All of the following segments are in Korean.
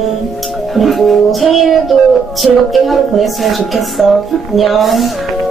음, 그리고 생일도 즐겁게 하루 보냈으면 좋겠어. 안녕.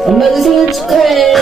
엄마도 생일 축하해.